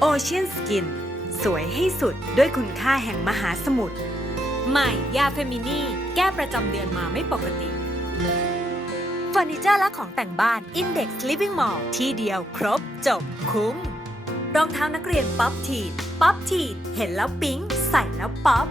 โอเชียนสกิน สวยให้สุดด้วยคุณค่าแห่งมหาสมุทรใหม่ยาเฟมินีแก้ประจำเดือนมาไม่ปกติเฟอร์นิเจอร์และของแต่งบ้าน Index Living Mall ที่เดียวครบจบคุ้ม รองเท้านักเรียนป๊อปทีนป๊อปทีนเห็นแล้วปิ๊ง ใส่แล้วป๊อป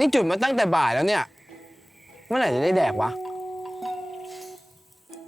นี่จุดมาตั้งแต่บ่ายแล้วเนี่ย เมื่อไหร่จะได้แดกวะ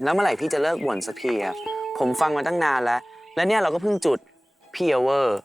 แล้วเมื่อไหร่พี่จะเลิกบ่นสักทีอะผมฟังมาตั้งนานแล้ว แล้วเนี่ยเราก็เพิ่งจุดพี่เอเวอร์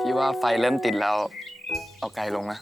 พี่ว่าไฟเริ่มติดแล้ว เอาไกลลงนะ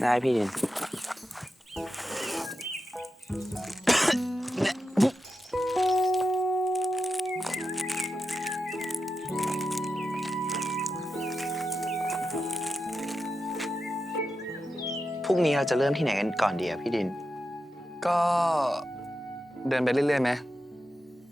ได้พี่ดิน เราจะเริ่มที่ไหนกันก่อนดีอะพี่ดิน ก็เดินไปเรื่อยๆไหม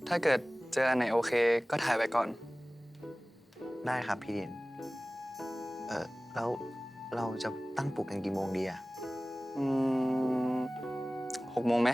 ถ้าเกิดเจออันไหนโอเค ก็ถ่ายไว้ก่อน ได้ครับพี่ดิน เออแล้วเราจะตั้งปลุกกันกี่โมงดีอะอืมหกโมงไหม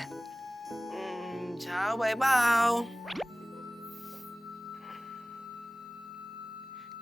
เช้าไปเปล่า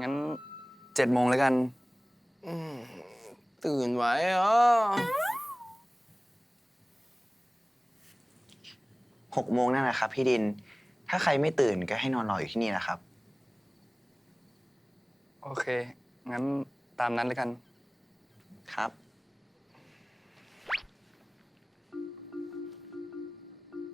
งั้นเจ็ดโมงแล้วกัน ตื่นไหวเหรอหกโมงนั่นแหละครับ พี่ดิน ถ้าใครไม่ตื่นก็ให้นอนรออยู่ที่นี่นะครับ โอเค งั้นตามนั้นแล้วกัน ครับ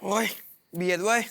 โอ้ย เบียดเว้ย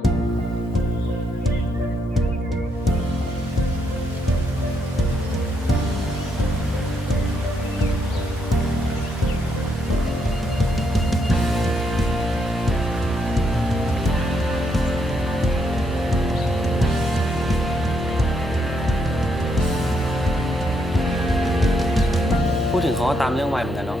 เขาก็ตามเรื่องไวเหมือนกันเนาะ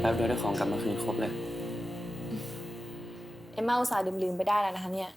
แป๊บเดียวได้ของกลับมาคืนครบเลย เอ็มมาอุตส่าห์ลืมๆไปได้แล้วนะคะเนี่ย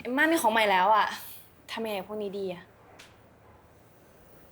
เอ็มมามีของใหม่แล้วอะทำยังไงพวกนี้ดีอะ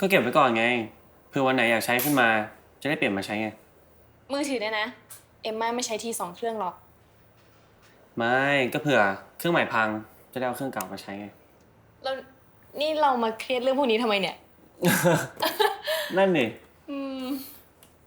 ก็เก็บไว้ก่อนไงเพื่อวันไหนอยากใช้ขึ้นมา จะได้เปลี่ยนมาใช้ไง มือถือเนี่ยนะ เอ็มมาไม่ใช้ทีสองเครื่องหรอก ไม่ก็เผื่อเครื่องใหม่พังจะได้เอาเครื่องเก่ามาใช้ไงแล้ว นี่เรามาเครียดเรื่องพวกนี้ทำไมเนี่ย นั่นนี่อืม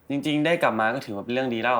จริง ๆ ได้กลับมาก็ถือว่าเป็นเรื่องดีแล้ว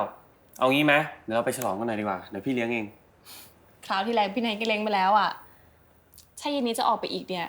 เอางี้ไหมเดี๋ยวเราไปฉลองกันหน่อยดีกว่า เดี๋ยวพี่เลี้ยงเอง คราวที่แล้วพี่นายก็เลี้ยงไปแล้วอะถ้าเย็นนี้จะออกไปอีกเนี่ย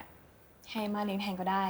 ให้เอ็มมาเลี้ยงแทนก็ได้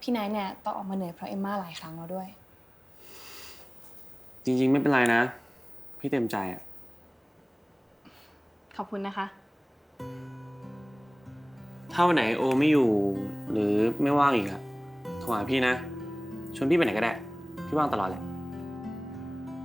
พี่นายเนี่ยต้องออกมาเหนื่อยเพราะเอ็มมาหลายครั้งแล้วด้วย จริง ๆ ไม่เป็นไรนะ พี่เต็มใจอะขอบคุณนะคะ ถ้าวันไหนโอไม่อยู่ หรือไม่ว่างอีกอะโทรหาพี่นะ ชวนพี่ไปไหนก็ได้ พี่ว่างตลอดแหละ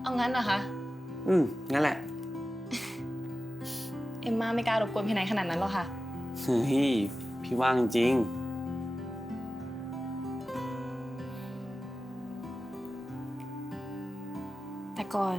เอางั้นเหรอคะ อืมงั้นแหละ เอ็มมาไม่กล้ารบกวนพี่ไนายขนาดนั้นหรอกค่ะ เฮ้ย พี่ว่างจริง แต่ก่อน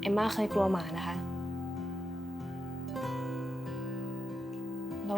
เอ็มมาเคยกลัวหมานะคะ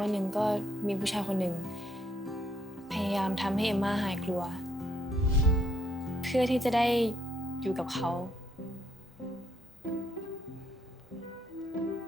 วันหนึ่งก็มีผู้ชายคนหนึ่ง พยายามทำให้เอมมาหายกลัว เพื่อที่จะได้อยู่กับเขา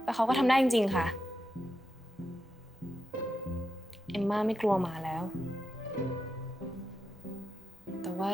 แต่เขาก็ทำได้จริงๆค่ะ เอมมาไม่กลัวหมาแล้ว แต่ว่า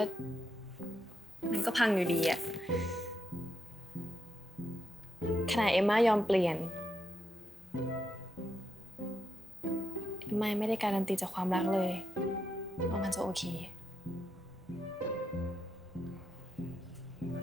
มันก็พังอยู่ดีอะขณะเอมมายอมเปลี่ยน เอมมาไม่ได้การันตีจากความรักเลยว่ามันจะโอเค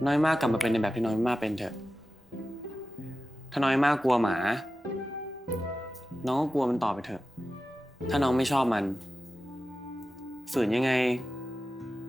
น้อยมากกลับมาเป็นในแบบที่น้อยมากเป็นเถอะ ถ้าน้อยมากกลัวหมา น้องก็กลัวมันต่อไปเถอะ ถ้าน้องไม่ชอบมันฝืนยังไง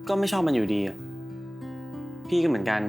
ก็ไม่ชอบมันอยู่ดีอะพี่ก็เหมือนกัน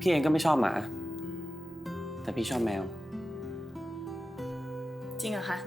พี่เองก็ไม่ชอบหมา แต่พี่ชอบแมว จริงเหรอคะ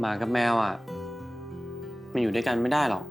หมากับแมวอะ มันอยู่ด้วยกันไม่ได้หรอก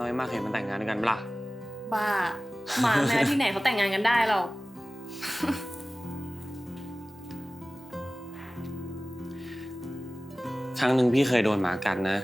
น้อยมากเห็นมันแต่งงานด้วยกันปะล่ะ บ้าหมาแมวที่ไหนเขาแต่งงานกันได้หรอก ครั้งหนึ่งพี่เคยโดนหมากัดนะ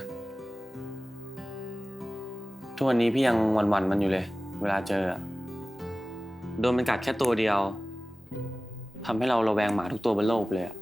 ทุกวันนี้พี่ยังหวันๆมันอยู่เลย เวลาเจออะโดนมันกัดแค่ตัวเดียวทำให้เราระแวงหมาทุกตัวบนโลกเลยอะ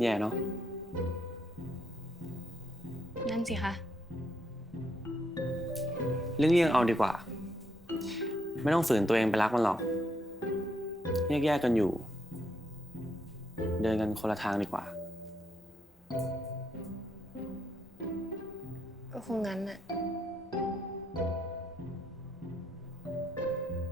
แย่เนาะ นั่นสิคะเลี่ยงๆเอาดีกว่า ไม่ต้องฝืนตัวเองไปรักมันหรอก แยกๆกันอยู่ เดินกันคนละทางดีกว่า ก็คงงั้นน่ะ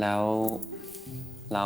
แล้วเรา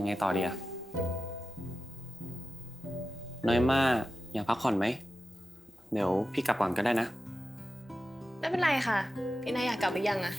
ยังไงต่อดีอะน้อยมากอยากพักผ่อนไหม เดี๋ยวพี่กลับก่อนก็ได้นะ ไม่เป็นไรค่ะ พี่นายอยากกลับหรือยังอะ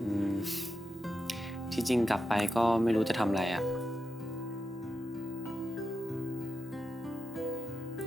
อืมที่จริงกลับไปก็ไม่รู้จะทำอะไรอะ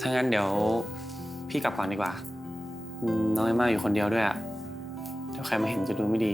ถ้างั้นเดี๋ยวพี่กลับก่อนดีกว่าอืมน้อยมากอยู่คนเดียวด้วยอะเดี๋ยวใครมาเห็นจะดูไม่ดี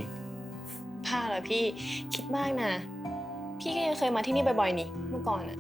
ผ้าเหรอพี่คิดมากนะ พี่ก็ยังเคยมาที่นี่บ่อยๆนี่เมื่อก่อนอะ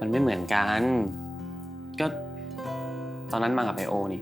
มันไม่เหมือนกัน ก็ตอนนั้นมากับไอโอนี่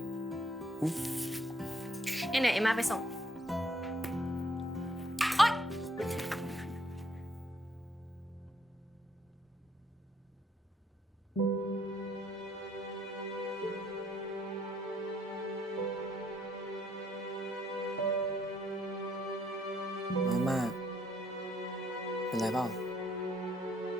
เอ็นไหนเอ็มมาไปส่ง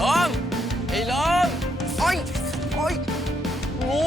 ลงไอ้ลงโอ้ยโอ้ยงู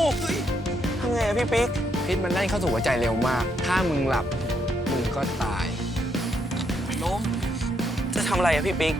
ทำไงอะพี่ปิ๊กพิษมันแล่นเข้าสู่หัวใจเร็วมาก ถ้ามึงหลับ มึงก็ตายลมจะทำอะไรอะพี่ปิ๊ก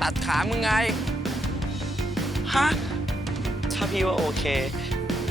ตัดขามึงไง ฮะ ถ้าพี่ว่าโอเค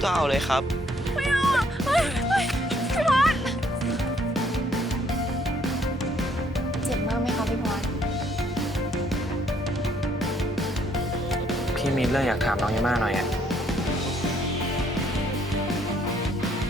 ก็เอาเลยครับเมีเรื่องอยากถามน้องเอมม่าหน่อยอะ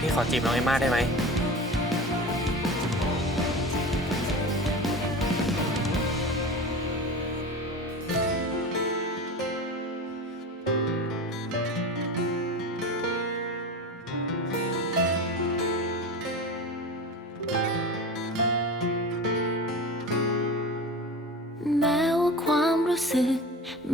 พี่ขอจีบน้องเอมม่าได้ไหม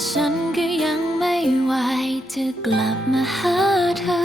แต่ฉันก็ยังไม่ไหวจะกลับมาหาเธอ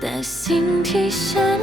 แต่สิ่งที่ฉัน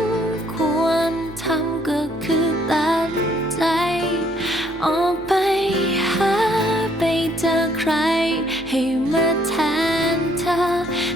ควรทำก็คือตัดใจ ออกไปหาไปเจอใคร ให้มาแทนเธอ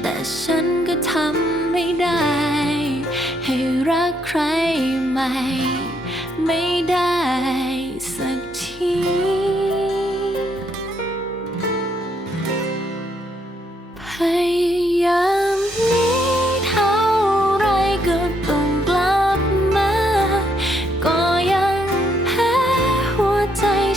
แต่ฉันก็ทำไม่ได้ ให้รักใครใหม่ ไม่ได้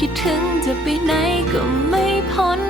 คิดถึงจะไปไหนก็ไม่พ้น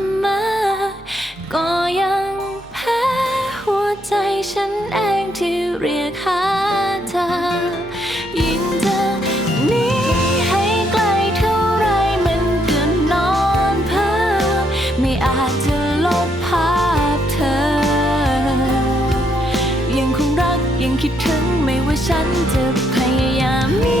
ิดถึงไม่ว่าฉันจะพยายามมี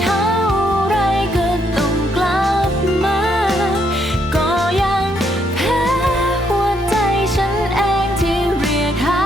เท่าไรก็ต้องกลับมา ก็ยังแพ้หัวใจฉันเองที่เรียกหา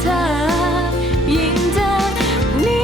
เธอ ยิ่งจะหนี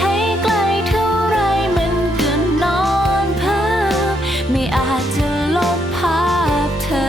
ให้ไกลเท่าไรมันกินอนเพ้อไม่อาจจะลบภาพเธอ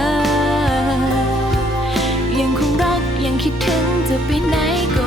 ยังคงรักยังคิดถึงจะไปไหนก็